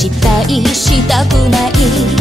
したいしたくない。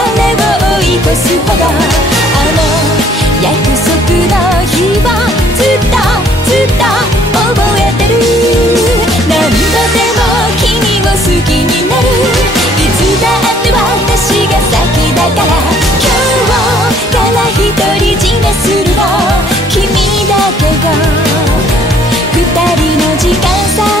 人の時間さ